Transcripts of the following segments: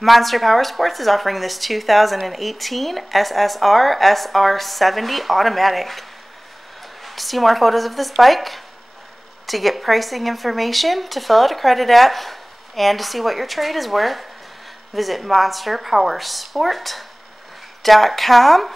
Monster Power Sports is offering this 2018 SSR SR70 automatic. To see more photos of this bike, to get pricing information, to fill out a credit app, and to see what your trade is worth, visit monsterpowersport.com.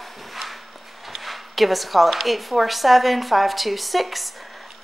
Give us a call at 847 526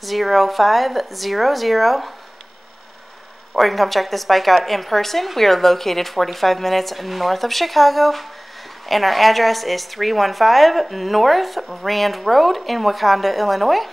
0500 or you can come check this bike out in person. We are located 45 minutes north of Chicago, and our address is 315 North Rand Road in Wauconda, Illinois.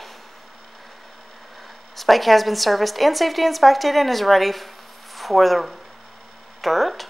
This bike has been serviced and safety inspected and is ready for the dirt.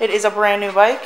It is a brand new bike.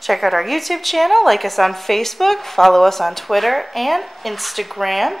Check out our YouTube channel, like us on Facebook, follow us on Twitter and Instagram.